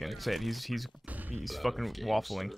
Can't say it. He's he's he's fucking waffling.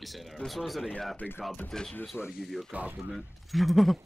This wasn't a yapping competition. Just want to give you a compliment.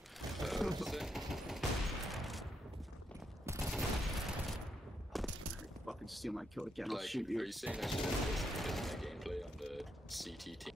Fucking steal my kill again. I'll Like, shoot are you. saying I should have my gameplay on the CT team?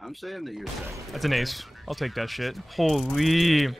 I'm saying that you're second. That's an ace. I'll take that shit. Holy.